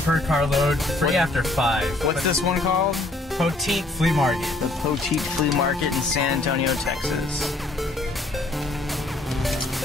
per carload, free what? after 5. What's but this one called? Poteet Flea Market. The Poteet Flea Market in San Antonio, Texas.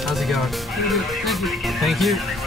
How's it going? Thank you. Thank you.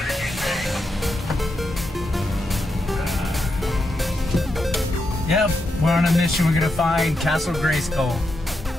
Yep, we're on a mission. We're gonna find Castle Grayskull.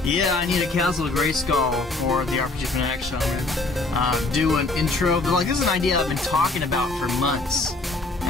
Yeah, I need a Castle Grayskull for the RPG Connect Show. Uh, do an intro. But like, this is an idea I've been talking about for months.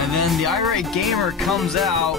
And then the irate gamer comes out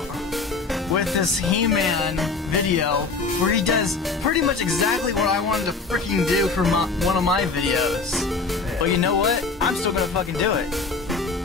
with this He-Man video where he does pretty much exactly what I wanted to freaking do for my, one of my videos. But you know what? I'm still gonna fucking do it.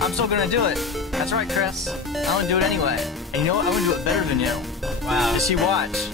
I'm still gonna do it. That's right, Chris. I'm gonna do it anyway. And you know what? I'm gonna do it better than you. Wow. Just you watch.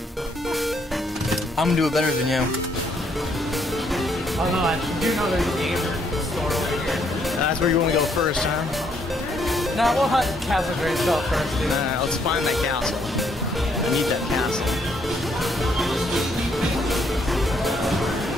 I'm gonna do it better than you. Oh no, I do know there's a gamer store over here. That's where you wanna go first, huh? No, we'll hunt Castle Grayskull first, dude. Nah, let's find that castle. I need that castle.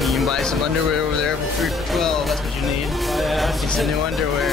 You can buy some underwear over there for 3 for 12. That's what you need. Oh yeah, Need some new underwear.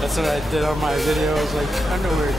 that's what I did on my video. It was like underwear.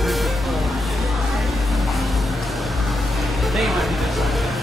They might be this one.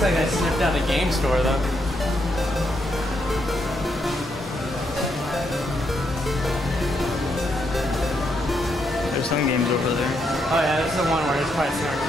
Looks like I sniffed out a game store though. There's some games over there. Oh yeah, this is the one where it's probably snarky.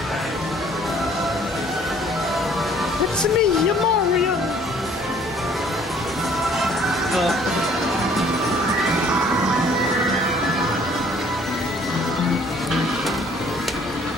It's me, Mario.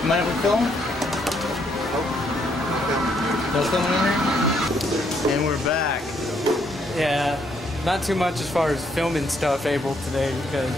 Might have a film? Film in here? And we're back. Yeah, not too much as far as filming stuff able today because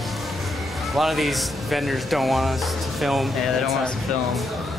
a lot of these vendors don't want us to film. Yeah, they don't want us to film.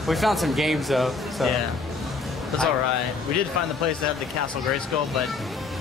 We found some games though. So. Yeah. That's I- alright. We did find the place that had the Castle Grayskull, but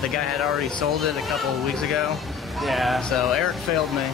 the guy had already sold it a couple of weeks ago. Yeah. So Eric failed me.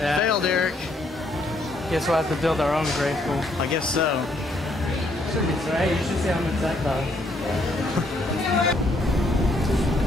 yeah. Failed Eric. Guess we'll have to build our own school. I guess so. Should be you should see how much that costs.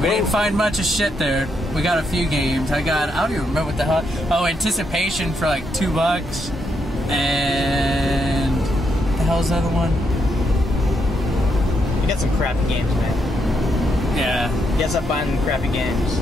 we didn't find much of shit there. We got a few games. I got I don't even remember what the hell. Oh, anticipation for like two bucks. And what the hell's the other one? You got some crappy games, man. Yeah. Up buying them crappy games.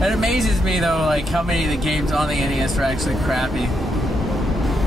It amazes me though, like how many of the games on the NES are actually crappy.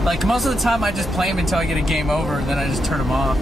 Like most of the time, I just play them until I get a game over, and then I just turn them off.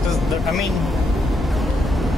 That's because, I mean,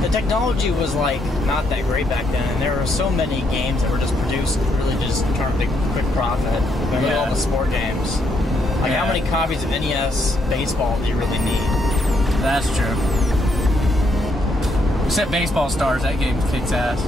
the technology was like not that great back then, and there were so many games that were just produced really just to turn a big, quick profit. Remember Yeah. all the sport games? Like, how many copies of NES baseball do you really need? That's true. Except Baseball Stars, that game kicks ass.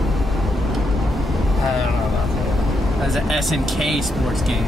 I don't know about that. That's an SNK sports game.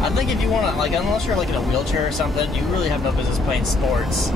I think if you want to, like, unless you're like in a wheelchair or something, you really have no business playing sports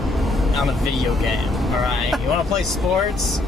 on a video game. All right, you want to play sports?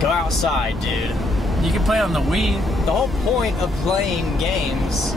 Go outside, dude. You can play on the Wii. The whole point of playing games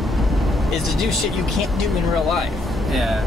is to do shit you can't do in real life. Yeah.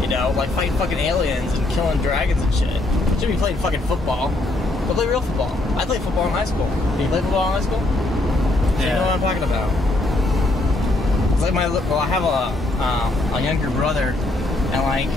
You know, like fighting fucking aliens and killing dragons and shit. You should be playing fucking football. Go play real football. I played football in high school. Did you play football in high school? So You know what I'm talking about. It's like my, well, I have a, um, a younger brother, and like,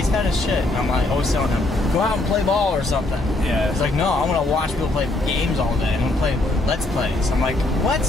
he's kind of shit. And I'm like, always telling him, go out and play ball or something. Yeah. It's like, no, I want to watch people play games all day. I'm gonna play Let's Plays. I'm like, what?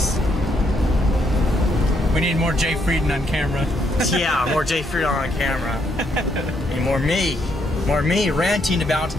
we need more Jay Freedan on camera. yeah, more Jay Freedan on camera. and more me. More me ranting about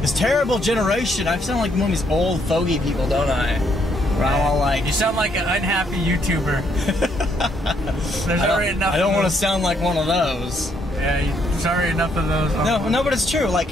this terrible generation. I sound like one of these old fogey people, don't I? Where I'm all like, You sound like an unhappy YouTuber. There's I already enough. I don't want to sound like one of those. Yeah, already enough of those. No, no, but it's true. Like,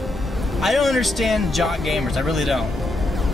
I don't understand jock gamers. I really don't.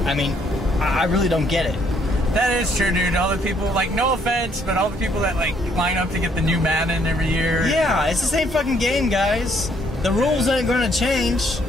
I mean, I I really don't get it. That is true, dude. All the people, like, no offense, but all the people that like line up to get the new Madden every year. Yeah, it's the same fucking game, guys. The rules ain't gonna change.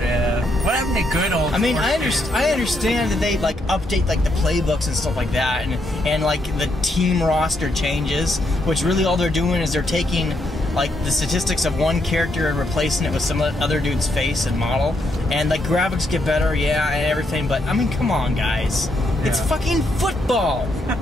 Yeah. What happened to good old? I mean, I understand. I understand that they like update like the playbooks and stuff like that, and and like the team roster changes, which really all they're doing is they're taking like the statistics of one character and replacing it with some other dude's face and model, and like graphics get better, yeah, and everything. But I mean, come on, guys, it's fucking football.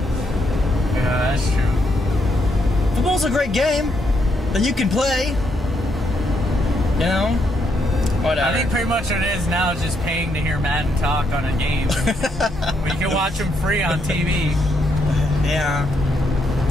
Yeah, that's true. Football's a great game that you can play. You know, whatever. I think pretty much what it is now is just paying to hear Madden talk on a game. we can watch them free on TV. yeah.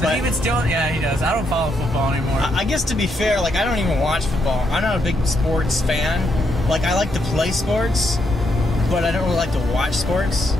Does he even still? Yeah, he does. I don't follow football anymore. I I guess to be fair, like I don't even watch football. I'm not a big sports fan. Like I like to play sports, but I don't really like to watch sports.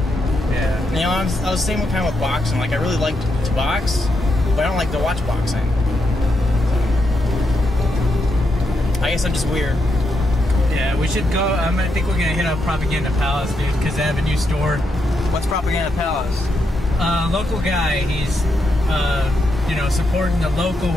yeah. You know, I'm, I was what kind of with boxing. Like I really like to box, but I don't like to watch boxing. I guess I'm just weird. Yeah, we should go. Um, I think we're gonna hit up Propaganda Palace, dude, because they have a new store. What's Propaganda Palace? Uh, local guy. He's, uh, you know, supporting the local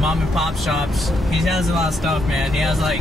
mom and pop shops. He has a lot of stuff, man. He has like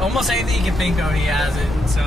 almost anything you can think of. He has it. So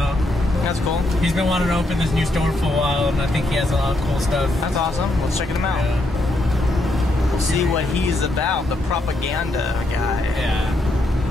That's cool. he's been wanting to open this new store for a while, and I think he has a lot of cool stuff. That's awesome. Let's check him out. Yeah. We'll see what he's about. The propaganda guy. yeah.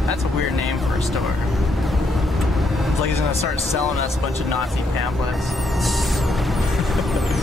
That's a weird name for a store. It's like he's gonna start selling us a bunch of Nazi pamphlets.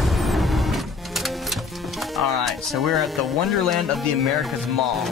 Alright, so we're at the Wonderland of the Americas Mall.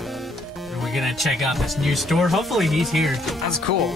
We're gonna check out this new store. Hopefully he's here. That's cool.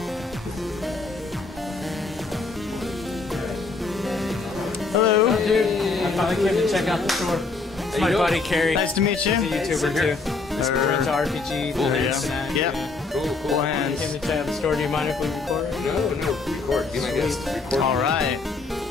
Hello. Dude, I finally came to check out the store. It's my buddy Carey. Nice to meet you. YouTuber too. This Er, into RPG. Cool hands. and that. Yep. Cool, cool. Cool Came to check out the store. Do you mind if we record? No, no, record. Be my guest. Record. Alright.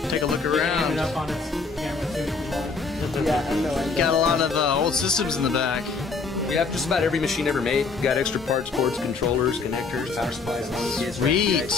Take a look Aim it around. Yeah, I know. Got a lot of uh, old systems in the back. We have just about every machine ever made. We got extra parts, ports, controllers, connectors, power supplies. Sweet.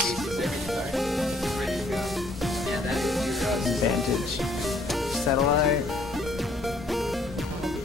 Vantage. Satellite.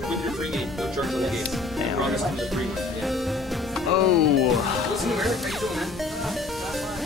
With your free game, no charge on the game. Damn. Promise from the free one. Yeah. Oh. Listen, Eric, how you doing, man?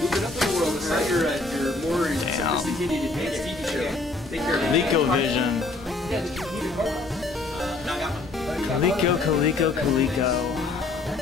Moving up in the world. It's not your, uh, your more Damn. sophisticated advanced TV show. Take care of Yeah, did you need a card? Uh, no, I got one. Coleco, Coleco, Coleco.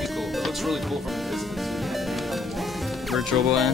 Cool. It looks really cool from a distance. Virtual Boy.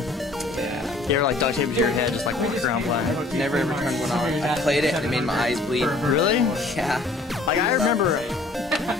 Yeah. You ever like duct tape to your head, just like walk around playing? Never ever turned one on. I played it and it made my eyes bleed. Really? Yeah. Like I remember,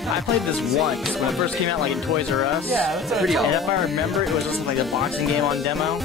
I played this once when it first came out, like in Toys R Us. Yeah, that's Pretty And if I remember, it was just like a boxing game on demo,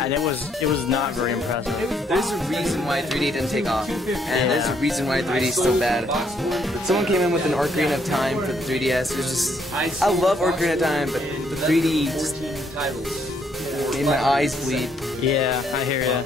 and it was it was not very impressive. There's a reason why 3D didn't take off. And there's a reason why 3D is so bad. But someone came in with an Ocarina of Time for the 3DS. It was just. I love Ocarina of Time, but the 3D just made my eyes bleed. Yeah, I hear you.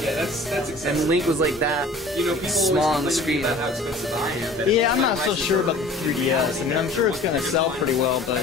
Yeah, that's, that's. And Link was like that. You know, people Small on the screen. about how I am. Yeah, I'm not so sure about the 3DS. I mean, I'm sure it's gonna sell pretty well, but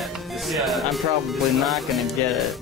I'm probably not gonna get it.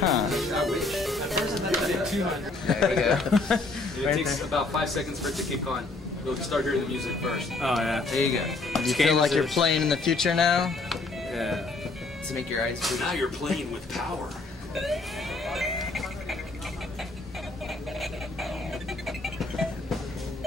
700 bucks. Huh? I wish. At first I thought it 200. There you go. It takes about five seconds for it to kick on. You'll start hearing the music first. Oh yeah. There you go. Do you feel like you're playing in the future now? Yeah. To make your eyes bleed. Now you're playing with power.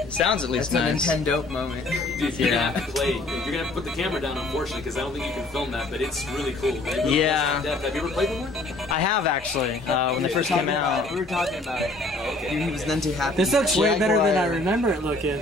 Sounds at least That's a. Nintendo moment. Dude, you're Yeah. gonna have to play. You're gonna have to put the camera down, unfortunately, because I don't think you can film that. But it's really cool. They Yeah. have. Have you ever played one? I have actually. Uh, when they first came out. We were talking about it. Oh, okay. He was none too happy. This looks way better than I remember it looking.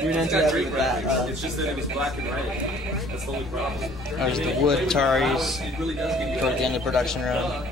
You were none It's too happy with that. Uh, It's just that it was black and red. That's the only problem. There's the wood then you Ataris power, It really does give you toward the end of production run.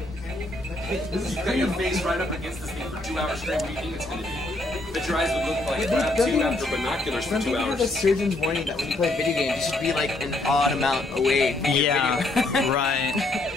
You got your face right up against this thing for two hours straight. What do you think it's gonna be? Bet your eyes would look like crap don't too after binoculars for two hours. have a hours. surgeon's warning that when you play video games, you should be like an odd amount away from Yeah, video? right.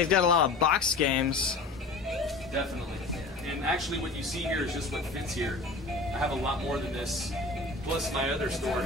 You guys got a lot of box games. Definitely. And actually, what you see here is just what fits here. I have a lot more than this, plus my other store.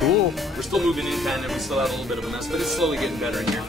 Cool. We're still moving in, kind of. We still have a little bit of a mess, but it's slowly getting better in here.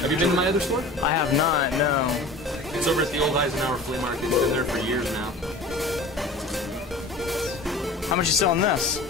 Have you been to my other store? I have not. No. It's over at the old Eisenhauer Flea Market. It's been there for years now. How much you selling this?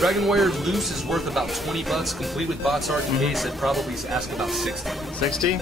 Dragon Warrior loose is worth about 20 bucks, complete with box art and case. I'd probably ask about 60. 60? Yeah.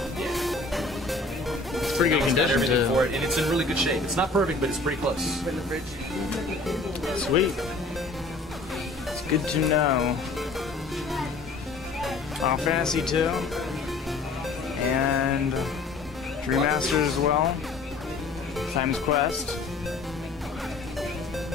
It's pretty good condition everything too. for it, and it's in really good shape. It's not perfect, but it's pretty close. Sweet. It's good to know. Final Fantasy 2 and Dream Master as well. Time's Quest.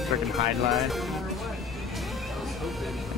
Freaking highlight.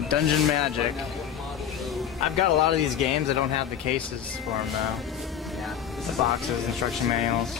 Dungeon Magic. I've got a lot of these games. I don't have the cases for them though. The boxes, instruction manuals.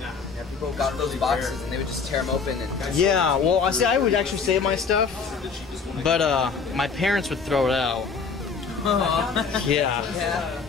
Yeah, people got those boxes and they would just tear them open and Yeah, well, I see. I would actually save my stuff, but uh, my parents would throw it out. Yeah. yeah.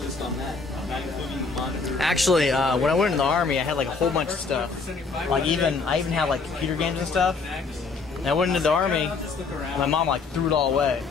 Just on that, not including the monitor. Actually, uh, when I went in the army, I had like a whole bunch of stuff. Like even I even had like computer games and stuff. And I went into the army. My mom like threw it all away.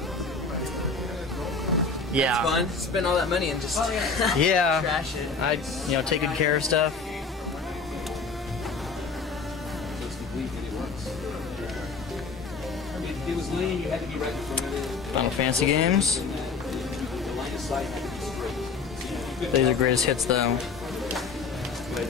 Yeah. Fun. Spend all that money and just Yeah. trash it. I you know take good care of stuff. It's complete and it works. It, it was laying, you had to be right in front of it. Final Fantasy games. The line of sight had to be straight. These are greatest hits though.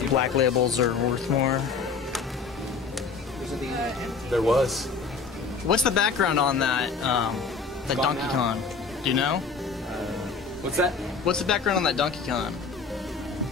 Black labels are worth more. There was. What's the background on that? Um, that Gone Donkey now. Kong? Do you know? What's that? What's the background on that Donkey Kong?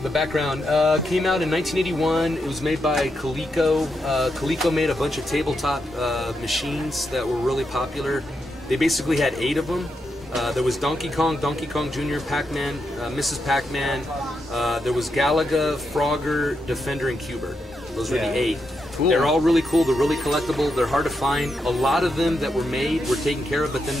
The background uh, came out in 1981. It was made by Coleco. Uh, Coleco made a bunch of tabletop uh, machines that were really popular. They basically had eight of them. Uh, there was Donkey Kong, Donkey Kong Jr., Pac-Man, uh, Mrs. Pac-Man. Uh, there was Galaga, Frogger, Defender, and Cuber. Those were the eight. Cool. They're all really cool. They're really collectible. They're hard to find. A lot of them that were made were taken care of, but then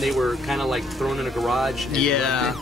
they were kind of like thrown in a garage. and Yeah.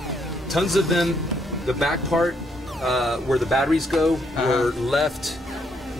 Tons of them. The back part uh, where the batteries go Uh-huh. were left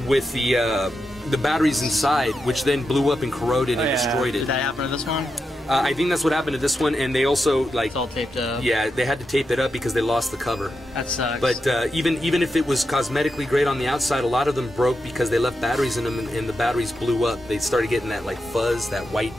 with the uh, the batteries inside, which then blew up and corroded and destroyed it. Did that happen to this one? Uh, I think that's what happened to this one, and they also like It's all taped up. yeah they had to tape it up because they lost the cover. That sucks. But uh, even even if it was cosmetically great on the outside, a lot of them broke because they left batteries in them, and, and the batteries blew up. They started getting that like fuzz, that white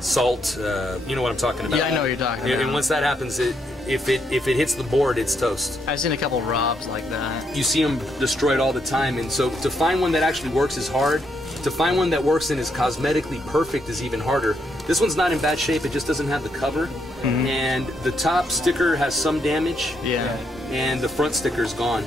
salt. Uh, you know what I'm talking about? Yeah, I know what you're talking about. And once that happens, it if it if it hits the board, it's toast. I've seen a couple Robs like that. You see them destroyed all the time, and so to find one that actually works is hard. To find one that works and is cosmetically perfect is even harder. This one's not in bad shape; it just doesn't have the cover, mm-hmm. and the top sticker has some damage, Yeah. and the front sticker's gone.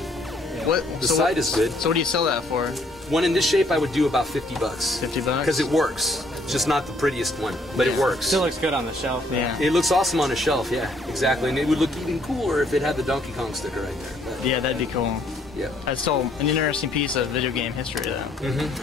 What? The so side what, is good. So what do you sell that for? One in this shape, I would do about 50 bucks. 50 bucks? Because it works. It's just not the prettiest one, but it works. Still looks good on the shelf. Yeah. it looks awesome on a shelf, yeah, exactly. And it would look even cooler if it had the Donkey Kong sticker right there. But, Yeah, that'd be cool. Yeah. That's still an interesting piece of video game history, though.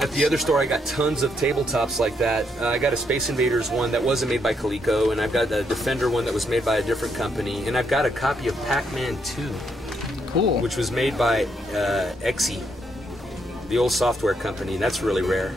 At the other store, I got tons of tabletops like that. Uh, I got a Space Invaders one that wasn't made by Coleco, and I've got a Defender one that was made by a different company, and I've got a copy of Pac-Man 2, Cool. which was made by uh, Exy, the old software company. That's really rare.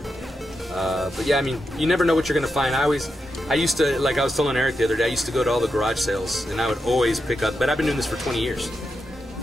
Uh, but yeah, I mean, you never know what you're gonna find. I always, I used to, like I was telling Eric the other day, I used to go to all the garage sales, and I would always pick up. But I've been doing this for 20 years.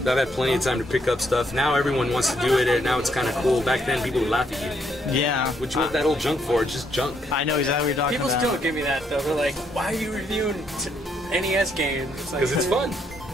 I've had plenty of time to pick up stuff. Now everyone wants to do it, and now it's kind of cool. Back then, people would laugh at you. yeah. What you want that old junk for? It's just junk. I know exactly what you're talking about. People about. still give me that though. They're like, "Why are you reviewing t- NES games?" It's like, Because it's fun.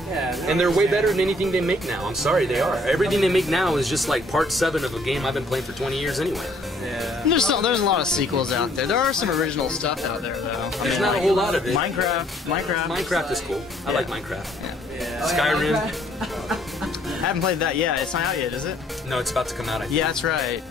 Yeah, And they're way better than anything they make now. I'm sorry, they are. Everything they make now is just like part seven of a game I've been playing for 20 years anyway. Yeah. There's so, there's a lot of sequels out there. There are some original stuff out there, though. I There's mean, not a like whole lot of it. Minecraft. Minecraft. Minecraft is cool. I like Minecraft. Yeah. Skyrim. I haven't played that yet. It's not out yet, is it? No, it's about to come out. I think. Yeah, that's right.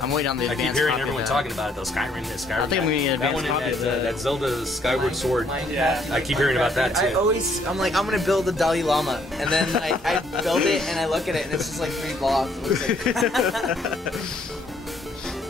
I'm waiting on the I advanced keep hearing copy everyone that. talking about it though. Skyrim, this Skyrim. I think I'm gonna get an that one advanced copy that, uh, that. that Zelda Skyward Sword. Yeah. I keep hearing about that too. I always, I'm like, I'm gonna build a Dalai Lama, and then I, I build it and I look at it and it's just like three blocks. Like,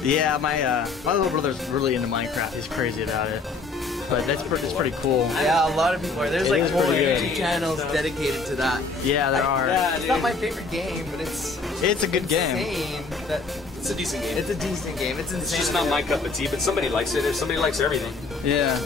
Yeah, my uh, my little brother's really into Minecraft. He's crazy about it. But that's pretty, it's pretty cool. yeah, a lot of people are. There's It like is whole. YouTube channels dedicated to that. Yeah, there are. Yeah, It's not my favorite game, but it's It's a good game. that It's a decent game. it's a decent game. It's insane. It's just not my cup of tea, but somebody likes it. If somebody likes everything. Yeah.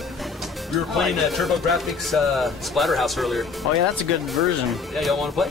We were playing uh, TurboGrafx uh, Splatterhouse earlier. Oh yeah, that's a good version. Yeah, y'all want to play?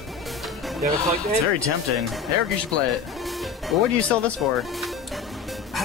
You ever played It's very tempting. Eric, you should play it. Well, what do you sell this for?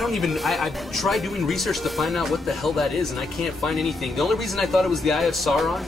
I don't even. I, I tried doing research to find out what the hell that is, and I can't find anything. The only reason I thought it was the Eye of Sauron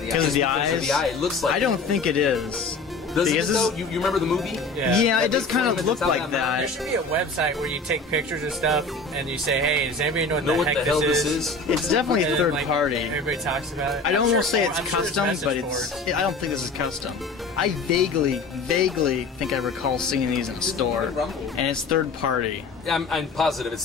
Because of the eyes. of the eye. It looks like. I don't think it is. Does it because though? You, you remember the movie? Yeah, That it does kind of look like that There should be a website where you take pictures and stuff, and you say, "Hey, does anybody know what, Know the, what heck the hell this this is?" is? It's definitely And third like, party. Everybody talks about it. I don't sure want to say it's I'm sure there's custom, message but it's. boards. I don't think this is custom. I vaguely, vaguely think I recall seeing these in a store, and it's third party. I'm, I'm positive it's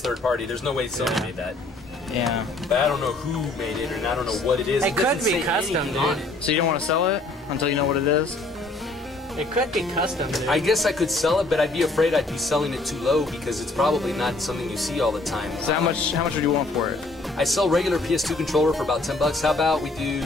third party. There's no way Sony made that. Yeah. But I don't know who made it, and I don't know what it is. It could be custom, anything dude. So you don't want to sell it until you know what it is? It could be custom, dude. I guess I could sell it, but I'd be afraid I'd be selling it too low because it's probably not something you see all the time. So how much? How much would you want for it? I sell regular PS2 controller for about 10 bucks. How about we do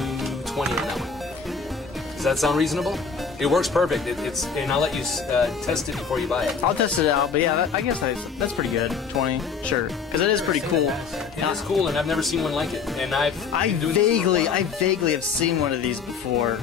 20 on that one? Does that sound reasonable? It works perfect. It, it's and I'll let you uh, test it before you buy it. I'll test it out, but yeah, that, I guess that's, that's pretty good. Twenty, sure, because it is pretty cool. It is cool, and I've never seen one like it. And I've I been doing this for a vaguely. I vaguely have seen one of these before.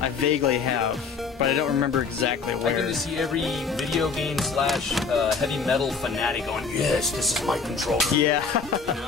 I vaguely have, but I don't remember exactly where. I get where. to see every video game slash uh, heavy metal fanatic going, yes, this is my controller. Yeah,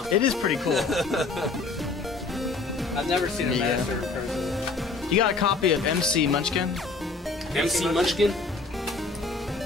it is pretty cool. I've never seen a Yeah. master in person. You got a copy of K.C. Munchkin? K.C. Munchkin?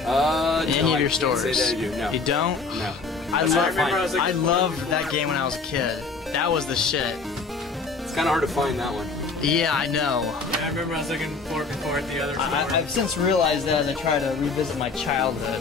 Uh, In no, any of your can't stores? Say that I do. No. You don't? No. I That's love. hard. I was I loved that game when I was a kid. That was the shit. It's kind of hard to find that one. Yeah, I know. Yeah, I remember I was looking for it before at the other store. I, I, I've since realized that as I try to revisit my childhood,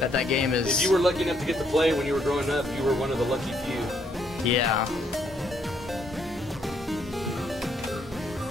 that that game is. If you were lucky enough to get to play when you were growing up, you were one of the lucky few. Yeah.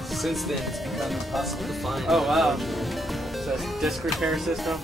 Since then, it's become impossible to find. oh wow. So it's a disc repair system.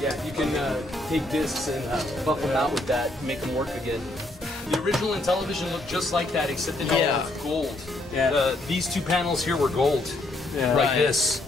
Yeah, you can uh, take discs and uh, buff them out with that, make them work again. The original Intellivision looked just like that, except it Yeah. was gold. Yeah. Uh, these two panels here were gold, Yeah. like Right. this.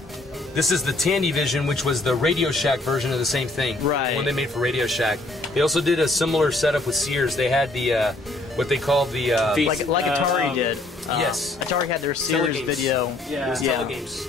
This is the Tandy Vision, which was the Radio Shack version of the same thing. Right. The one they made for Radio Shack. They also did a similar setup with Sears. They had the uh, what they called the uh, Like like Atari um, did. Uh, yes. Atari had their Sears Telegames. video. Yeah. It was Yeah. telegames.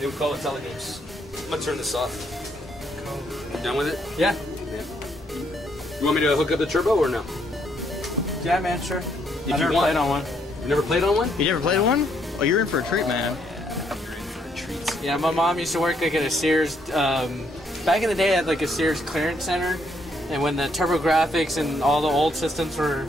They would call it telegames. I'm gonna turn this off. Done with it? Yeah. Yeah. You want me to hook up the turbo or no? Yeah, man, sure. you I've never want. played on one. You never played on one? You never played one? Oh, you're in for a treat, man. Yeah, I'm in for Treats. Yeah, my mom used to work like at a Sears. Um, back in the day, at like a Sears clearance center, and when the TurboGrafx and all the old systems were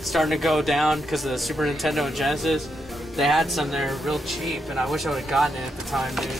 starting to go down because of the Super Nintendo and Genesis, they had some there real cheap, and I wish I would have gotten it at the time, dude.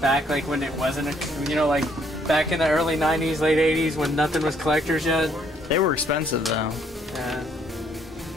Back like when it wasn't, a, you know, like back in the early '90s, late '80s, when nothing was collectors yet. They were expensive though.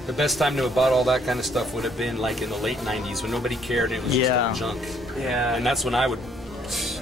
The best time to have bought all that kind of stuff would have been like in the late 90s when nobody cared and it was Yeah. just junk. Yeah. And that's when I would,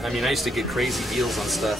I mean, I used to get crazy deals on stuff.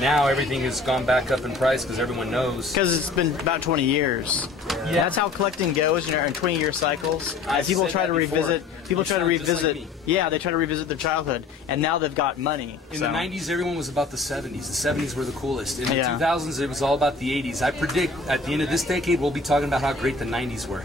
Now everything has gone back up in price because everyone knows. Because it's been about 20 years. Yeah. That's how collecting goes, you know, in 20 year cycles. I've people try to before. revisit, people You try to sound just like revisit. yeah, they try to revisit their childhood, and now they've got money. In so. the 90s, everyone was about the 70s. The 70s were the coolest. In the Yeah. 2000s, it was all about the 80s. I predict at the end of this decade, we'll be talking about how great the 90s were.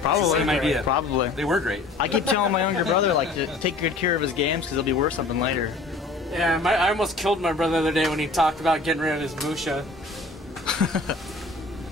probably, Same idea. Probably. They were great. I keep telling my younger brother like to take good care of his games because they'll be worth something later. Yeah, my, I almost killed my brother the other day when he talked about getting rid of his Musha.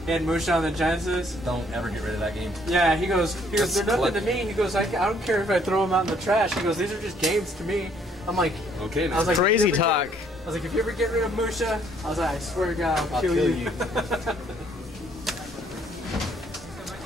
he had Musha on the Genesis. Don't ever get rid of that game. Yeah, he goes, he goes, they're nothing to me. He goes, I, I don't care if I throw them out in the trash. He goes, these are just games to me. I'm like, Okay, man. I was like, Crazy if you ever talk. Get, I was like, if you ever get rid of Musha, I was like, I swear to God, I'll, I'll kill, kill you. you.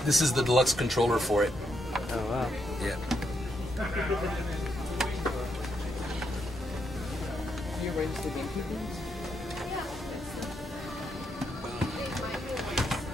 this is the deluxe controller for it. Oh wow. Yeah.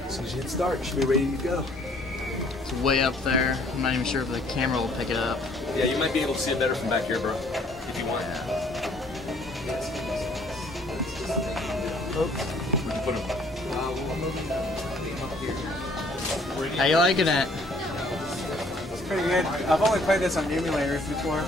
As soon as you hit start, you should be ready to go. It's way up there. I'm not even sure if the camera will pick it up. Yeah, you might be able to see it better from back here, bro. If you want. We can put them. How you liking it? It's pretty good. I've only played this on emulators before.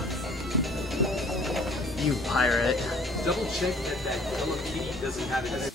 You pirate. Double check that that Hello Kitty doesn't have it.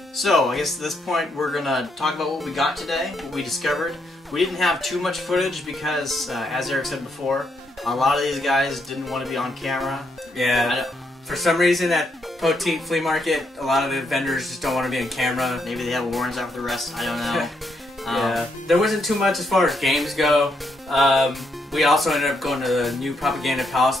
So, I guess at this point we're gonna talk about what we got today, what we discovered. We didn't have too much footage because, uh, as Eric said before, a lot of these guys didn't want to be on camera. Yeah. For some reason, that Poteet Flea Market, a lot of the vendors just don't want to be on camera. Maybe they have warrants out for the rest. I don't know. Um, Yeah, there wasn't too much as far as games go. Um, we also ended up going to the new Propaganda Palace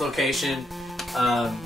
location. Um,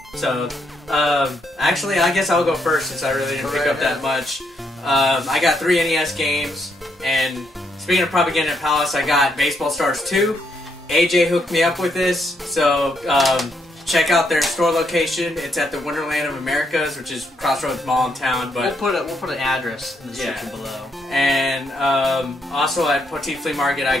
so, um, actually, I guess I'll go first since I really didn't pick up that much. Um, I got three NES games, and speaking of Propaganda Palace, I got Baseball Stars 2. AJ hooked me up with this, so um, check out their store location. It's at the Wonderland of Americas, which is Crossroads Mall in town. But We'll put a we'll put an address in the Yeah. description below. and um, also at Poteet Flea Market, I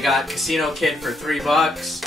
got Casino Kid for three bucks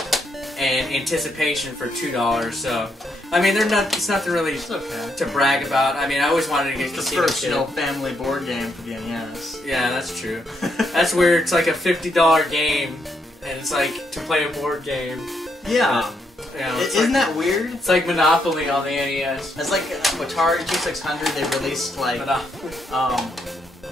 and Anticipation for two dollars. So, I mean, they're not. It's nothing really It's okay. to brag about. I mean, I always wanted to get It's the first, Kid. family board game for the NES. Yeah, that's true. That's where it's like a fifty dollar game, and it's like to play a board game. Yeah. You know, Isn't like, that weird? It's like Monopoly on the NES. It's like Atari 2600. They released like Monopoly. um,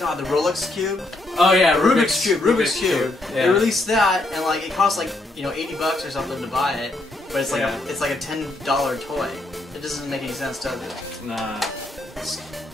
God, the Rolex Cube. Oh yeah, Rubik's, Cube. Rubik's, Cube. They Yeah. released that, and like it costs like you know 80 bucks or something to buy it, but it's like Yeah. a it's like a 10 dollar toy. It doesn't make any sense, does it? Nah.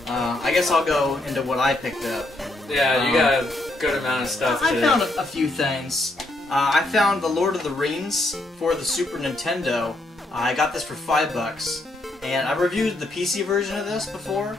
Uh, I guess I'll go into what I picked up. Yeah, you Um, got a good amount of stuff. I to- found a, a few things. Uh, I found the Lord of the Rings for the Super Nintendo. I got this for five bucks, and I reviewed the PC version of this before,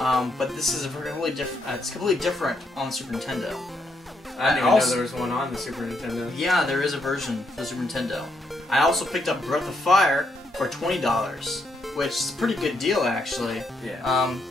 um, but this is a completely different. Uh, it's completely different on the Super Nintendo. I didn't even also- know there was one on the Super Nintendo. Yeah, there is a version for the Super Nintendo. I also picked up Breath of Fire for twenty dollars, which is a pretty good deal actually. Yeah. Um,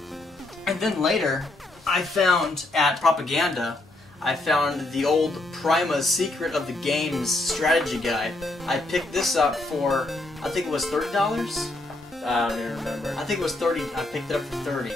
and then later, I found at Propaganda, I found the old Prima's Secret of the Games strategy guide. I picked this up for, I think it was thirty dollars. I don't even remember. I think it was thirty. I picked it up for thirty.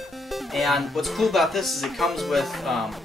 And what's cool about this is it comes with, um,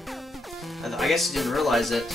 I guess you didn't realize it,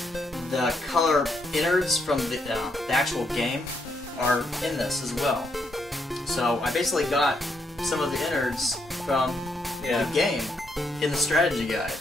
the color innards from the, uh, the actual game are in this as well. So I basically got some of the innards from Yeah. the game in the strategy guide.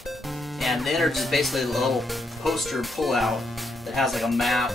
And the innards is basically a little poster pullout that has like a map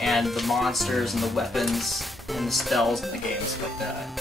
and the monsters and the weapons and the spells in the game, stuff like that.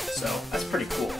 So that's pretty cool.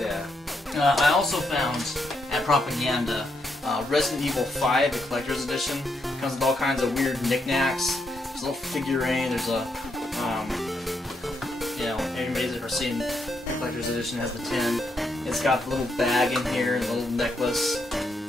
Yeah. Uh, I also found at Propaganda uh, Resident Evil 5, the collector's edition. Comes with all kinds of weird knickknacks. There's a little figurine. There's a, um, you know, anybody's ever seen the collector's edition has the tin. It's got the little bag in here the little necklace.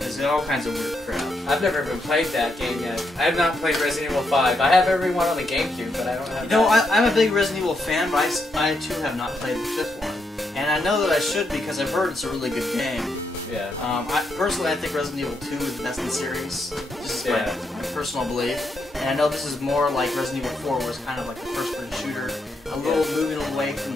It's got all kinds of weird crap. I've never even played that game yet. I have not played Resident Evil 5. I have every one on the GameCube, but I don't have You know, that. I, I'm a big Resident Evil fan, but I too have not played the fifth one. And I know that I should because I've heard it's a really good game. Yeah. Um, I, personally, I think Resident Evil 2 is the best in the series. Just my, Yeah. my personal belief. And I know this is more like Resident Evil 4 was kind of like the first-person shooter. A little moving away from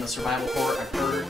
the survival horror, I've heard.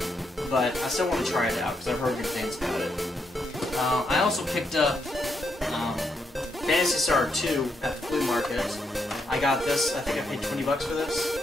But I still want to try it out because I've heard good things about it. Uh, I also picked up um, Phantasy Star 2 at the flea market. I got this, I think I paid 20 bucks for this.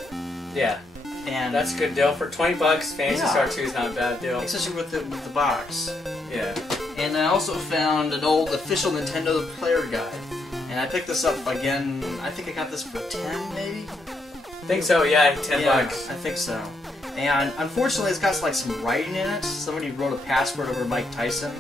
Yeah. And That's a good deal. For 20 bucks, Phantasy Yeah. Star 2 is not a bad deal. especially with the, with the box. Yeah. And I also found an old official Nintendo The player guide. And I picked this up again, I think I got this for 10 maybe? think so, yeah. 10 yeah, bucks. I think so. And unfortunately it's got like some writing in it. Somebody wrote a password over Mike Tyson,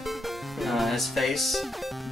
uh, his face.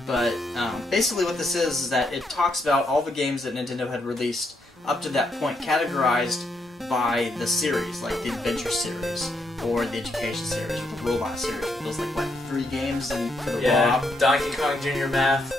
But um, basically what this is is that it talks about all the games that Nintendo had released up to that point categorized by the series, like the Adventure series, or the Education series, or the Robot series. Those like, what, three games in, for the Yeah. Rob? Donkey Kong Jr. Math.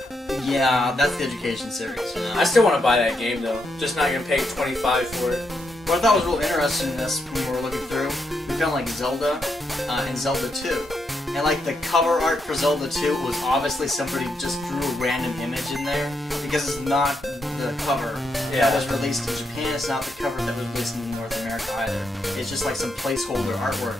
Yeah, that's the education series. You know? I still want to buy that game, though. Just not going to pay 25 for it. What I thought was real interesting in this when we were looking through, we found like Zelda uh, and Zelda 2. And like the cover art for Zelda 2 was obviously somebody just drew a random image in there because it's not the cover Yeah. that was released in Japan. It's not the cover that was released in the North America either. It's just like some placeholder artwork,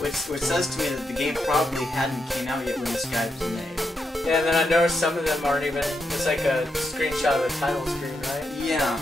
which which says to me that the game probably hadn't came out yet when this guide was made. Yeah, and then I noticed some of them aren't even. It's like a screenshot of the title screen, right? Yeah,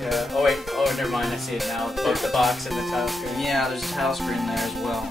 Yeah. Oh, wait. Oh, never mind. I see it now. Both the box and the title screen. Yeah, there's a title screen there as well.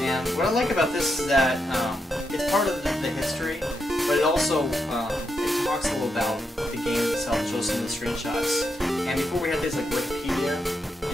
And what I like about this is that um, it's part of the, the history, but it also um, it talks a little about the game itself, shows some of the screenshots. And before we had things like Wikipedia,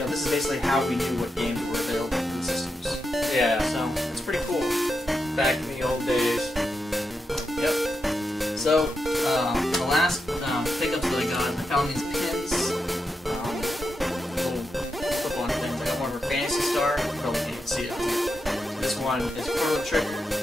know, this is basically how we knew what games were available for the systems. Yeah. So it's pretty cool. back in the old days. Yep. So, um, the last um, pickups that I got, I found these pins. Um, little clip-on things. I got one for Phantasy Star. Probably can't see it. This one is Chrono Trigger.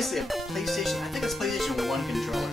Is basically a PlayStation. I think it's PlayStation One controller,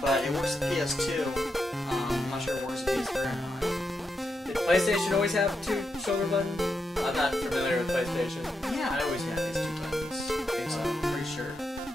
but it works with PS2. Um, I'm not sure it works with PS3 or not. Did PlayStation always have two shoulder buttons? I'm not familiar with PlayStation. Yeah, I always had these two buttons. I think so. I'm pretty sure.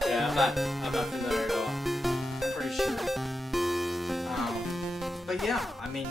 Yeah, I'm not. I'm not familiar at all. I'm pretty sure. Um, but yeah, I mean,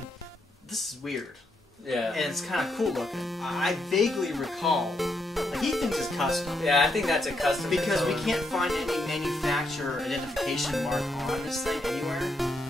this is weird. Yeah. and it's kind of cool looking. I I vaguely recall, like he thinks it's custom Yeah, I think that's a custom. because we can't find any manufacturer identification mark on this thing anywhere.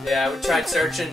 Yeah, we tried searching,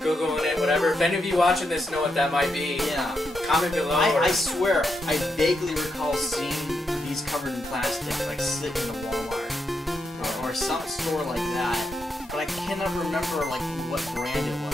googling it, whatever. If any of you watching this know what that might be, Yeah, comment below. I, or, I swear I vaguely recall seeing these covered in plastic like sit in a Walmart or, or some store like that, but I cannot remember like what brand it was.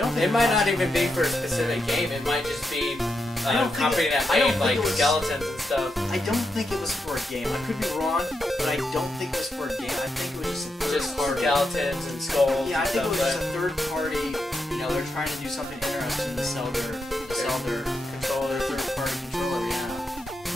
I don't it might not even be for a specific game. It might just be I a don't it- that I don't made like was- skeletons and stuff. I don't think it was for a game. I could be wrong, but I don't think it was for a game. I think it was just a third Just party. skeletons and skulls. Yeah, I and think it was just a third party. You know, they're trying to do something interesting to sell their to sell their controller, third party controller. Yeah,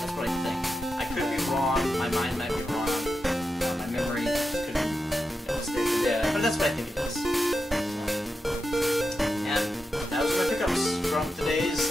that's what I think. I could be wrong. My mind might be wrong. Uh, my memory could be mistaken. Yeah. but that's what I think it is.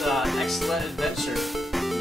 Uh, excellent adventure.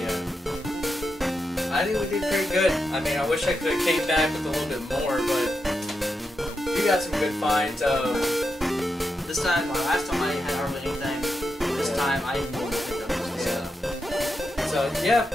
Yeah. I think we did pretty good. I mean, I wish I could have came back with a little bit more, but we got some good finds. Um, This time, uh, last time I had hardly anything. This Yeah. time I had more pickups. and Yeah. stuff. so yeah,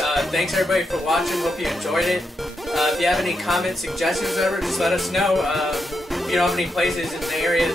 uh, thanks everybody for watching. Hope you enjoyed it. Uh, if you have any comments, suggestions, whatever, just let us know. Uh, if you know of any places in the area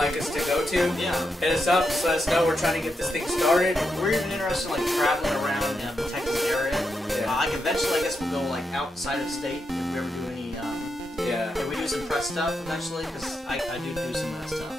like us to go to, Yeah. hit us up. Just let us know. We're trying to get this thing started. We're even interested in like traveling around in the Texas area. Yeah. Uh, like eventually, I guess we'll go like outside of state if we ever do any. Um, Yeah. if we do some press stuff eventually, because I, I do do some of that stuff.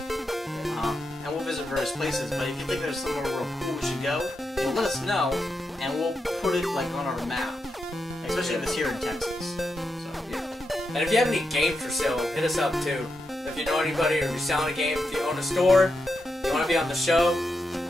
Um, and we'll visit various places. But if you think there's somewhere real cool we should go, know, let us know, and we'll put it like on our map. Especially if it's here in Texas. So And if you have any games for sale, hit us up too. If you know anybody or if you're selling a game, if you own a store, you want to be on the show,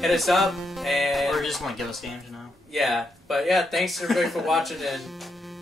hit us up. or And you just want to give us games, you know. yeah, but yeah, thanks everybody for watching. And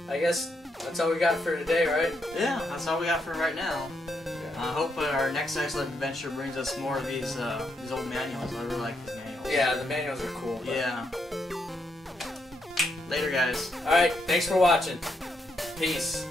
I guess that's all we got for today, right? Yeah, that's all we got for right now. Yeah. I hope uh, our next excellent adventure brings us more of these uh, these old manuals. I really like these manuals. Yeah, the manuals are cool. Yeah. Later, guys. All right, thanks for watching. Peace.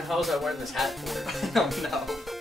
The hell was I wearing this hat for? oh no.